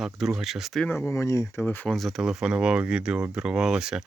Так, друга частина, бо мені телефон зателефонував, відео обірвалося.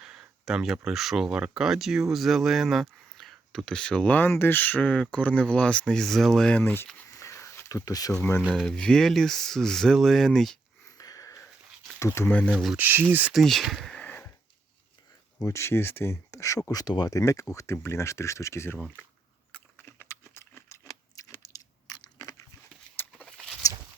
Там я пройшов Аркадію зелена. Тут ось ландиш е, корневласний зелений. Тут ось в мене Веліс зелений. Тут у мене лучистий. Лучистий. Та що куштувати? Мяк... Ух ти, блін, аж три штучки зірвав.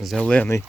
Зелений.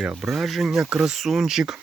Преображення, красунчик.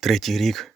Третій рік.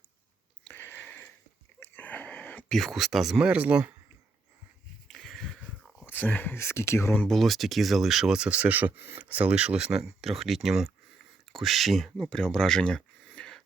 Пів куста змерзло. Оце скільки грон було, стільки залишило. Це все, що залишилось на трьохлітньому кущі. Ну, преображення.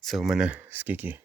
Це в мене скільки?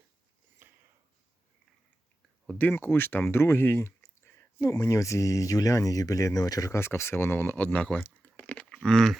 Один кущ, там другий. Ну, мені оці Юляні, юбілейного Черкаска, все воно, воно однакове. м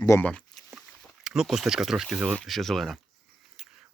Бомба. Ну, косточка трошки ще зелена.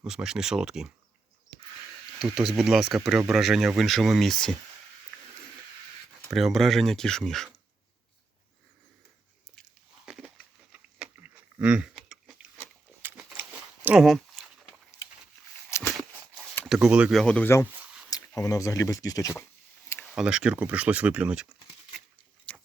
Ну, смачний солодкий. Тут ось, будь ласка, преображення в іншому місці. Преображення кішміш. Ого. Таку велику ягоду взяв, а вона взагалі без кісточок. Але шкірку прийшлось виплюнути.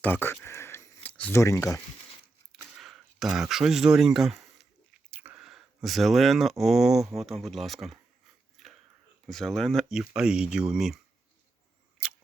Так, зорінька. Так, щось зорінька. Зелена. О, от вам, будь ласка. Зелена і в аїдіумі.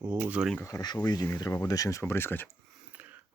О, зорінька хорошо в аїдіумі. Треба буде чимось побризкати.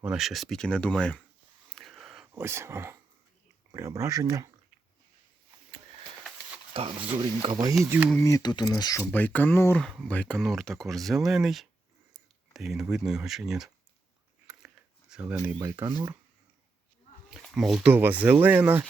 Вона ще спіть і не думає. Ось о, преображення. Так, зорінька в аїдіумі. Тут у нас що Байконур. Байконур також зелений. Де він видно його чи ні? Зелений Байконур. Молдова зелена.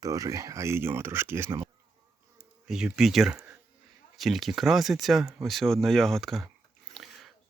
Тоже, а йдемо трошки є Юпітер тільки краситься. Ось одна ягодка.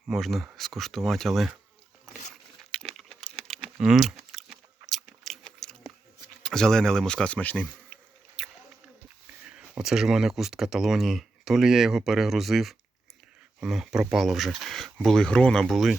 Можна скуштувати, але. м Зелений але мускат смачний. Оце ж у мене куст Каталонії. То лі я його перегрузив. Воно пропало вже. Були грона, були.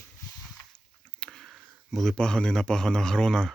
Були пагани на пагана грона.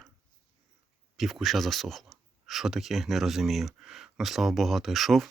Півкуща засохло. Що таке, не розумію. Ну, слава Богу, то йшов.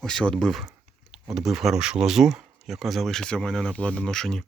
Ось отбив, отбив хорошу лозу, яка залишиться в мене на плодоношенні.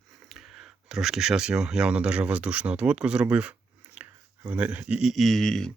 Трошки зараз його явно навіть воздушну отводку зробив. І, і, і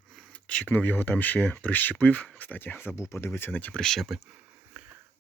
чікнув його там ще прищепив. Кстати, забув подивитися на ті прищепи.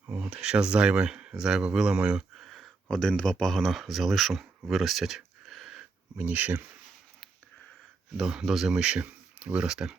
От, зараз зайве, зайве виламаю. Один-два пагона залишу, виростять. Мені ще до, до зими ще виросте.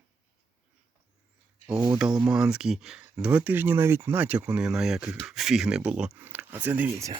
О, Далманський. Два тижні навіть натяку не на як фіг не було. А це дивіться.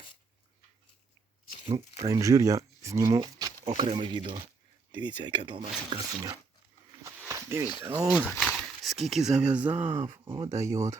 Ну, про інжир я зніму окреме відео. Дивіться, яка далманська красуня. Дивіться, о, скільки зав'язав. О, дает.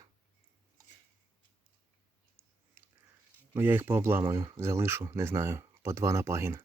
Ну я їх пообламаю, залишу, не знаю, по два на пагін,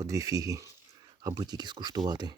по дві фіги, аби тільки скуштувати.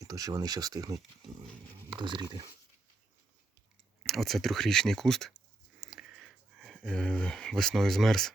І то, що вони ще встигнуть дозріти. Оце трьохрічний куст. Е, весною змерз.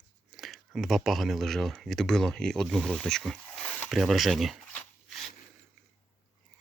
Два пагани лежало, відбило і одну гроздочку. Преображення.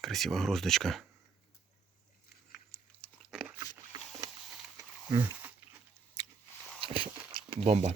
Красива гроздочка. Бомба.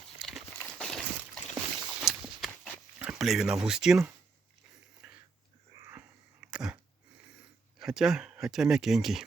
Плевін Августін. Та. Хотя, хотя м'якенький.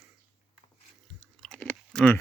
М.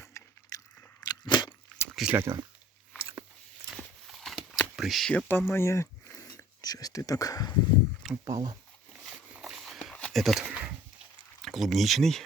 Кислятина. Прищепа моя. Щось ти так упала. Этот клубничний.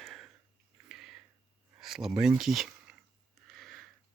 Слабенький.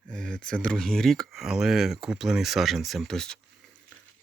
Е, Це другий рік, але куплений саджанцем. Тобто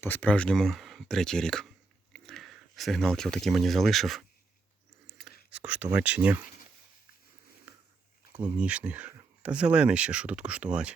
по-справжньому третій рік. Сигналки отакі мені залишив. Скуштувати чи ні. Клубнічний. Та зелений ще, що тут куштувати.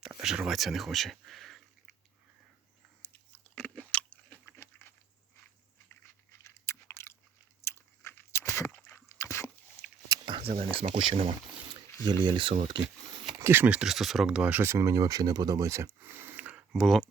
Та навіть рватися не хоче. Зелений смаку ще нема. Єлі-єлі солодкий. Кішміш 342, щось він мені взагалі не подобається. Було.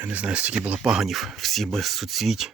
Я не знаю, скільки було паганів, всі без суцвіть.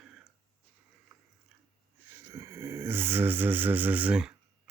З, з.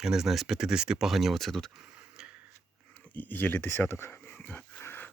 Я не знаю, з 50 паганів оце тут. Єлі десяток.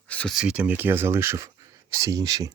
З суцвіттям, які я залишив, всі інші.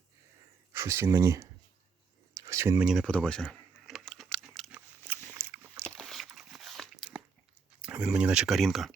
Щось він мені. Щось він мені не подобається. Він мені наче карінка.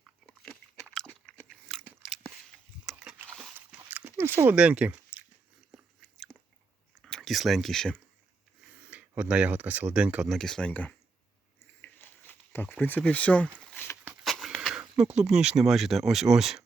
Ну, солоденький. Кисленький ще. Одна ягодка солоденька, одна кисленька. Так, в принципі, все. Ну, клубнічний, бачите, ось-ось.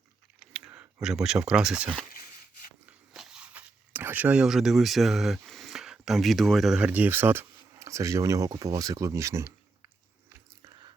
Вже почав краситися. Хоча я вже дивився е, там відео этот Гордіїв сад. Це ж я у нього купував цей клубнічний.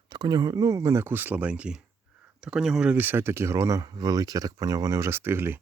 Так у нього, ну, в мене кус слабенький. Так у нього вже висять такі грона великі, я так поняв, вони вже стиглі.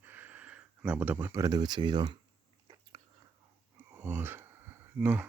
На, буду передивитися відео. От. Ну,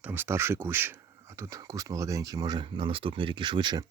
там старший кущ, а тут куст молоденький, може на наступний рік і швидше.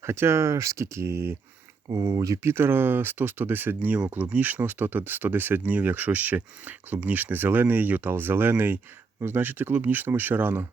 Хоча ж скільки у Юпітера 100-110 днів, у клубнічного 100-110 днів, якщо ще клубнічний зелений, ютал зелений, ну, значить і клубнічному ще рано.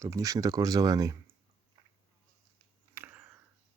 Клубнічний також зелений.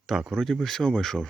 Так, вроді би все обійшов.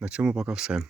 На цьому поки все.